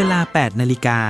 เวลา 8 นาฬิกา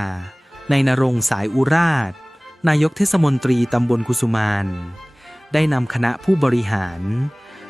ในนรงสายอุราช นายกเทศมนตรีตำบลกุสุมาน ได้นำคณะผู้บริหาร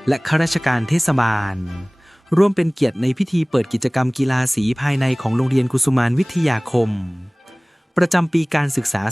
และข้าราชการเทศบาล ร่วมเป็นเกียรติในพิธีเปิดกิจกรรมกีฬาสีภายในของโรงเรียนกุสุมานวิทยาคม ประจำปีการศึกษา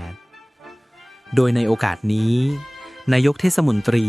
2568 โดยในโอกาสนี้ นายกเทศมนตรี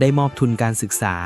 ได้มอบทุนการศึกษา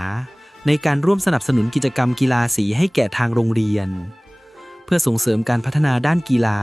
ในการร่วมสนับสนุนกิจกรรมกีฬาสีให้แก่ทางโรงเรียน เพื่อส่งเสริมการพัฒนาด้านกีฬา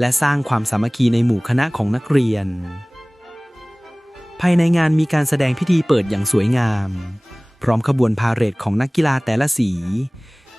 และสร้างความสามัคคีในหมู่คณะของนักเรียน ภายในงานมีการแสดงพิธีเปิดอย่างสวยงาม พร้อมขบวนพาเหรดของนักกีฬาแต่ละสี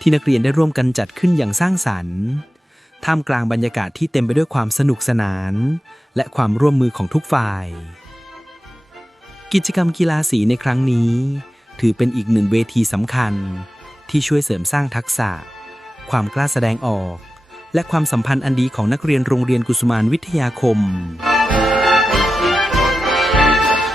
ที่นักเรียนได้ร่วมกันจัดขึ้นอย่างสร้างสรรค์ท่ามกลางบรรยากาศที่เต็มไปด้วยความสนุกสนาน และความร่วมมือของทุกฝ่าย กิจกรรมกีฬาสีในครั้งนี้ ถือเป็นอีกหนึ่งเวทีสำคัญ ที่ช่วยเสริมสร้างทักษะ ความกล้าแสดงออก และความสัมพันธ์อันดีของนักเรียนโรงเรียนกุสุมานวิทยาคม